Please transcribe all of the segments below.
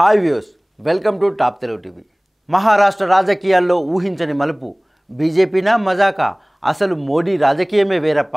Hi views welcome to top Telugu TV. Maharashtra రాజకీయాల్లో ఊహించని మలుపు. బీజేపీనా మజాకా? అసలు మోడీ రాజకీయమే వేరప్ప?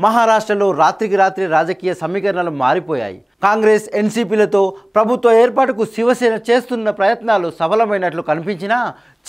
మహారాష్ట్రలో రాత్రికి రాత్రి రాజకీయ సమీకరణలు మారిపోయాయి. కాంగ్రెస్ ఎన్సీపీలతో ప్రభుత్వ ఏర్పాటుకు శివసేన చేస్తున్న ప్రయత్నాలు సఫలమైనట్లు కనిపించినా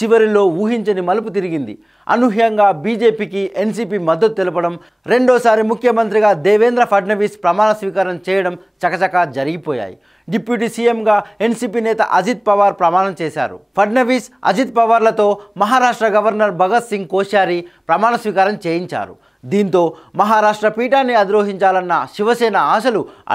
చివరిలో ఊహించని మలుపు తిరిగింది. అనూహ్యంగా బీజేపీకి ఎన్సీపీ మద్దతు తెలపడం రెండోసారి ముఖ్యమంత్రిగా దేవేంద్ర ఫడ్నవీస్ ప్రమాణ స్వీకారం చేయడం చకచకా జరిగిపోయాయి. డిప్యూటీ సీఎంగా ఎన్సీపీ నేత అజిత్ పవార్ ప్రమాణం చేశారు. ఫడ్నవీస్ అజిత్ పవార్లతో మహారాష్ట్ర గవర్నర్ భగత్ సింగ్ కోశ్యారి ప్రమాణ స్వీకారం చేయించారు. దీంతో మహారాష్ట్ర పీఠాన్ని అధిరోహించాలన్న శివసేన ఆశలు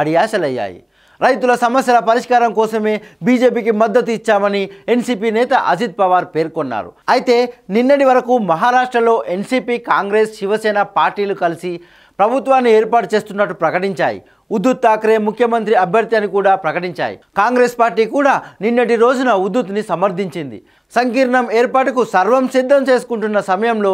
అడియాశలయ్యాయి. రైతుల సమస్యల పరిష్కారం కోసమే బీజేపీకి మద్దతు ఇచ్చామని ఎన్సీపీ నేత అజిత్ పవార్ పేర్కొన్నారు. అయితే నిన్నటి వరకు మహారాష్ట్రలో ఎన్సీపీ కాంగ్రెస్ శివసేన పార్టీలు కలిసి ప్రభుత్వాన్ని ఏర్పాటు చేస్తున్నట్టు ప్రకటించాయి. ఉద్ధవ్ ఠాక్రే ముఖ్యమంత్రి అభ్యర్థి అని కూడా ప్రకటించాయి. కాంగ్రెస్ పార్టీ కూడా నిన్నటి రోజున ఉద్ధవ్ని సమర్థించింది. సంకీర్ణం ఏర్పాటుకు సర్వం సిద్ధం చేసుకుంటున్న సమయంలో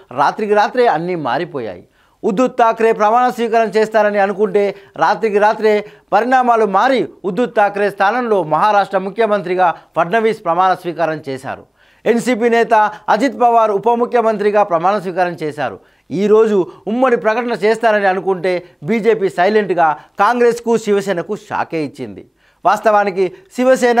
రాత్రికి రాత్రే అన్నీ మారిపోయాయి. ఉద్ధవ్ ఠాక్రే ప్రమాణ స్వీకారం చేస్తారని అనుకుంటే రాత్రికి రాత్రే పరిణామాలు మారి ఉద్ధవ్ ఠాక్రే స్థానంలో మహారాష్ట్ర ముఖ్యమంత్రిగా ఫడ్నవీస్ ప్రమాణ స్వీకారం చేశారు. ఎన్సీపీ నేత అజిత్ పవార్ ఉప ముఖ్యమంత్రిగా ప్రమాణ స్వీకారం చేశారు. ఈరోజు ఉమ్మడి ప్రకటన చేస్తారని అనుకుంటే బీజేపీ సైలెంట్గా కాంగ్రెస్కు శివసేనకు షాకే ఇచ్చింది. వాస్తవానికి శివసేన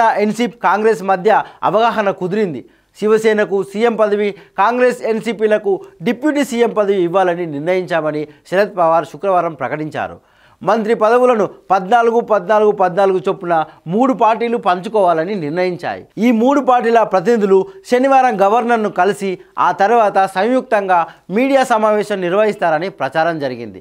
ఎన్సీపీ కాంగ్రెస్ మధ్య అవగాహన కుదిరింది. శివసేనకు సీఎం పదవి కాంగ్రెస్ ఎన్సీపీలకు డిప్యూటీ సీఎం పదవి ఇవ్వాలని నిర్ణయించామని శరద్ పవార్ శుక్రవారం ప్రకటించారు. మంత్రి పదవులను పద్నాలుగు పద్నాలుగు పద్నాలుగు చొప్పున మూడు పార్టీలు పంచుకోవాలని నిర్ణయించాయి. ఈ మూడు పార్టీల ప్రతినిధులు శనివారం గవర్నర్ను కలిసి ఆ తర్వాత సంయుక్తంగా మీడియా సమావేశం నిర్వహిస్తారని ప్రచారం జరిగింది.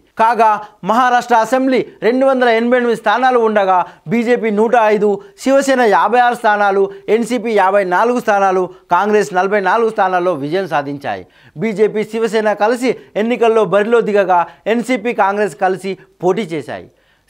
కాగా మహారాష్ట్ర అసెంబ్లీ రెండు వందల ఎనభై ఎనిమిది స్థానాలు ఉండగా బీజేపీ నూట ఐదు శివసేన యాభై ఆరు స్థానాలు ఎన్సీపీ యాభై నాలుగు స్థానాలు కాంగ్రెస్ నలభై నాలుగు స్థానాల్లో విజయం సాధించాయి. బీజేపీ శివసేన కలిసి ఎన్నికల్లో బరిలో దిగగా ఎన్సీపీ కాంగ్రెస్ కలిసి పోటీ చేశాయి.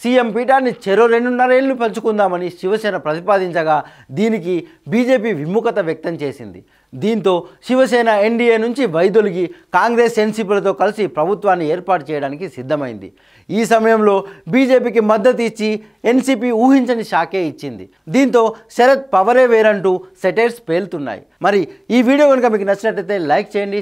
సీఎం పీఠాన్ని చెరో రెండున్నరేళ్ళు పంచుకుందామని శివసేన ప్రతిపాదించగా దీనికి బీజేపీ విముఖత వ్యక్తం చేసింది. దీంతో శివసేన ఎన్డీఏ నుంచి వైదొలిగి కాంగ్రెస్ ఎన్సీపీలతో కలిసి ప్రభుత్వాన్ని ఏర్పాటు చేయడానికి సిద్ధమైంది. ఈ సమయంలో బీజేపీకి మద్దతు ఇచ్చి ఎన్సీపీ ఊహించని షాకే ఇచ్చింది. దీంతో శరద్ పవరే వేరంటూ సెటైర్స్ పేలుతున్నాయి. మరి ఈ వీడియో కనుక మీకు నచ్చినట్లయితే లైక్ చేయండి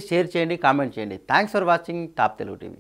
షేర్ చేయండి కామెంట్ చేయండి. Thanks for watching. Top Telugu TV.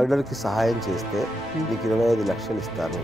మర్డర్కి సహాయం చేస్తే నీకు ఇరవై ఐదు లక్షలు ఇస్తాను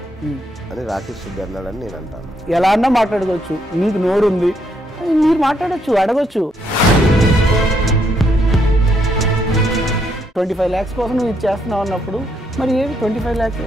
అని రాకేష్ రెడ్డి అన్నాడని నేను అంటాను. ఎలా అన్నా మాట్లాడుకోవచ్చు మీకు నోరు ఉంది మీరు మాట్లాడొచ్చు అడగొచ్చు. ట్వంటీ ఫైవ్ ల్యాక్స్ కోసం నువ్వు ఇది చేస్తున్నావు అన్నప్పుడు మరి ఏమి ట్వంటీ ఫైవ్ ల్యాక్స్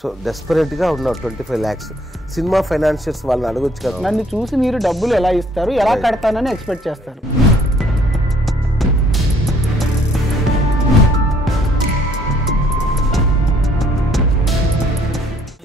సో డెస్పరేట్గా ఉన్నావు twenty five lakhs cinema financiers వాళ్ళని అడగొచ్చు కదా. నన్ను చూసి మీరు డబ్బులు ఎలా ఇస్తారు ఎలా కడతానని ఎక్స్పెక్ట్ చేస్తారు.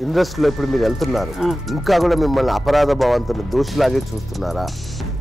ఇండస్ట్రీలో ఇప్పుడు మీరు వెళ్తున్నారు. ఇంకా కూడా మిమ్మల్ని అపరాధ భావంతో దోషులాగే చూస్తున్నారా?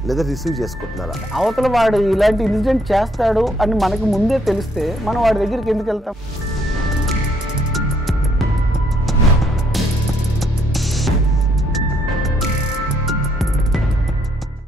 లేదా రిసీవ్ చేసుకుంటున్నారా? అవతల వాడు ఇలాంటి ఇన్సిడెంట్ చేస్తాడు అని మనకు ముందే తెలిస్తే మనం వాడి దగ్గరికి ఎందుకు వెళ్తాం?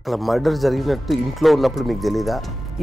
అక్కడ మర్డర్ జరిగినట్టు ఇంట్లో ఉన్నప్పుడు మీకు తెలీదా?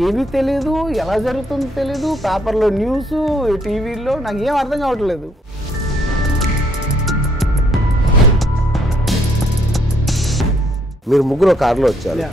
ఏమీ తెలియదు ఎలా జరుగుతుందో తెలియదు పేపర్లో న్యూస్ టీవీలో నాకు ఏం అర్థం కావట్లేదు. మీరు ముగ్గురు కారులో వచ్చారు.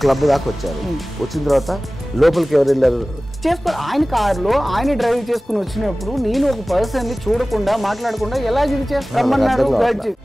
క్లబ్ దాకా వచ్చారు. వచ్చిన తర్వాత లోపలికి ఎవరు వెళ్ళారు? చేసుకో ఆయన కారులో ఆయన డ్రైవ్ చేసుకుని వచ్చినప్పుడు నేను ఒక పర్సన్ని చూడకుండా మాట్లాడకుండా ఎలా ఇది చేస్తా రమ్మన్నాడు అర్థం గైడ్ కావట్లా. చే-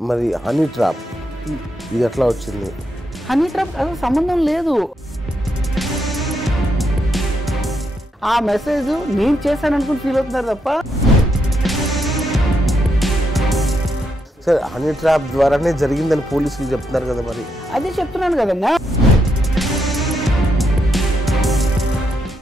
మరి హనీ ట్రాప్ ఇది ఎట్లా వచ్చింది? హనీ ట్రాప్ అసలు సంబంధం లేదు. ఆ మెసేజ్ నేను చేశాను అనుకుని ఫీల్ అవుతున్నారు తప్ప? సరే హనీ ట్రాప్ ద్వారానే జరిగిందని పోలీసులు చెప్తున్నారు కదా మరి. అదే చెప్తున్నాను కదన్నా.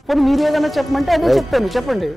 పోనీ మీరు ఏదైనా చెప్పమంటే అదే చెప్తాను చెప్పండి.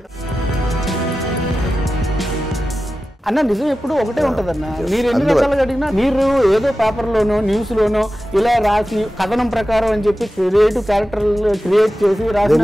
అన్న నిజం ఎప్పుడు ఒకటే ఉంటదన్న. మీరు ఎన్ని రకాలుగా అడిగినా మీరు ఏదో పేపర్లోనో న్యూస్లోనో ఇలా రాసి కథనం ప్రకారం అని చెప్పి క్రియేటివ్ క్యారెక్టర్లు క్రియేట్ చేసి రాసి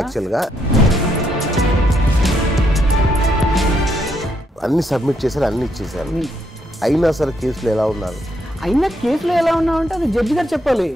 యాక్చువల్గా అన్ని సబ్మిట్ చేశారు అన్ని ఇచ్చేసారు hmm. అయినా సరే కేసులు ఎలా ఉన్నారు? అయినా కేసులు ఎలా ఉన్నావు అంటే అది జడ్జి గారు చెప్పాలి.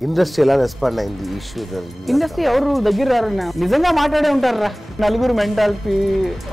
ఇండస్ట్రీ ఎలా రెస్పాండ్ అయింది ఇష్యూ ఇండస్ట్రీ ఎవరు దగ్గర రారన్న నిజంగా మాట్లాడే ఉంటారా నలుగురు మెంటాలిటీ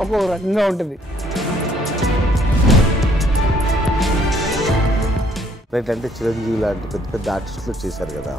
ఒక రకంగా ఉంటుంది. రైట్ అంటే చిరంజీవి లాంటి పెద్ద పెద్ద ఆర్టిస్టులు చేశారు కదా.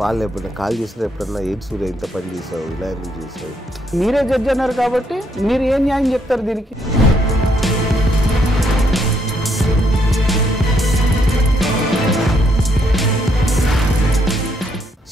వాళ్ళు ఎప్పుడైనా కాల్ చేసినా ఎప్పుడన్నా ఏంటి సూర్య ఇంత పని చేసావు ఇలా చేసావు? మీరే జడ్జి అన్నారు కాబట్టి మీరు ఏం న్యాయం చెప్తారు దీనికి?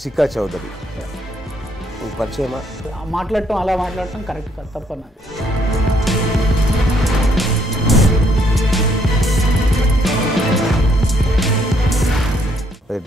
శిఖా చౌదరి. పరిచయమా? మాట్లాడటం అలా మాట్లాడటం కరెక్ట్ కాదు తప్పన్నది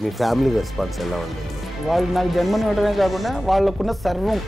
మీ ఫ్యామిలీ రెస్పాన్స్ ఎలా ఉండేది వాళ్ళు నాకు జన్మనివ్వడమే కాకుండా వాళ్ళకున్న సర్వం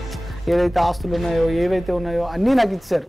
ఏదైతే ఆస్తులు ఉన్నాయో ఏవైతే ఉన్నాయో అన్నీ నాకు ఇచ్చారు.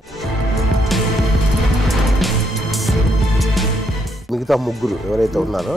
మిగతా ముగ్గురు ఎవరైతే ఉన్నారో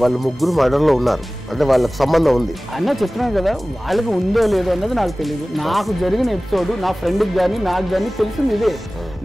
వాళ్ళు ముగ్గురు మర్డర్లో ఉన్నారు. అంటే వాళ్ళకి సంబంధం ఉంది. అన్న చెప్తున్నాను కదా వాళ్ళకి ఉందో లేదో అన్నది నాకు తెలియదు నాకు జరిగిన ఎపిసోడ్ నా ఫ్రెండ్కి కానీ నాకు కానీ తెలిసింది ఇదే.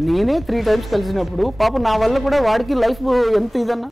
నేనే త్రీ టైమ్స్ కలిసినప్పుడు పాప నా వల్ల కూడా వాడికి లైఫ్ ఎంత ఇదన్నా?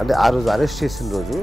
అంటే ఆ రోజు అరెస్ట్ చేసిన రోజు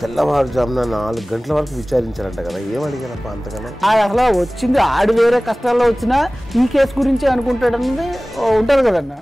తెల్లవారుజామున నాలుగు గంటల వరకు విచారించారంట కదా. ఏం అడిగారప్ప అంతకన్నా? ఆ అసలు వచ్చింది ఆడు వేరే కష్టాల్లో వచ్చినా ఈ కేసు గురించి అనుకుంటాడన్నది ఉంటుంది కదన్న.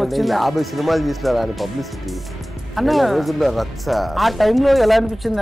వచ్చింది. యాభై సినిమాలు చేసినారు ఆయన పబ్లిసిటీ. అన్న, రోజుల్లో రచ్చ. ఆ టైంలో ఎలా అనిపించింది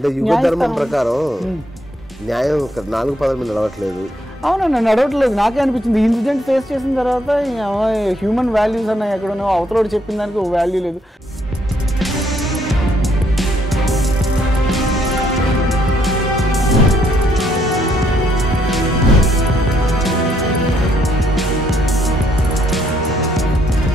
అంటే యుగ ధర్మం ప్రకారం న్యాయం నాలుగు పదల మీద నడవట్లేదు. అవునన్న నడవట్లేదు. నాకే అనిపించింది. ఇన్సిడెంట్ ఫేస్ చేసిన తర్వాత హ్యూమన్ వాల్యూస్ అన్న ఎక్కడనో అవతలోడు చెప్పిన దానికి ఒక వాల్యూ లేదు.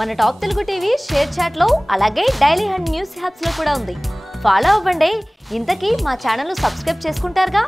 మన టాప్ తెలుగు టీవీ షేర్ చాట్లో అలాగే డైలీ హండ్ న్యూస్ యాప్స్లో కూడా ఉంది. ఫాలో అవ్వండి. ఇంతకీ మా ఛానల్ సబ్స్క్రైబ్ చేసుకుంటారుగా?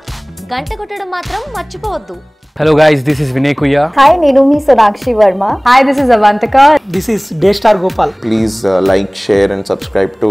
గంట కొట్టడం మాత్రం మర్చిపోవద్దు. Hello guys this is Vinay Kuyya hi నేను మీ Sonakshi Varma. Hi this is Avantaka this is day star Gopal please like share and subscribe to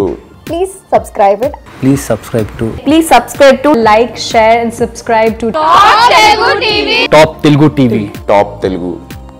please subscribe it please subscribe to please subscribe to like share and subscribe to top Telugu TV top Telugu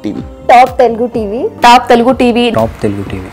TV Top Telugu TV. Top Telugu TV.